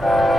Bye.